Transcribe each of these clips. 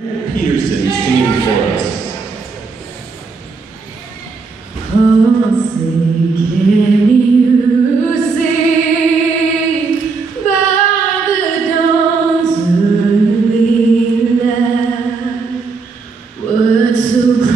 Peterson singing for us. Oh, say, can you see by the dawn's early light what so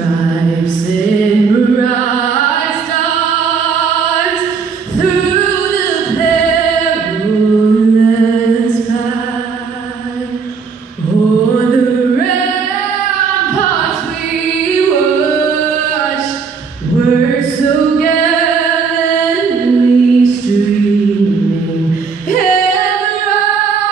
drives it.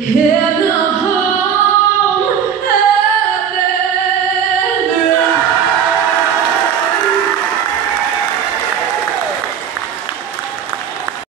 Heaven.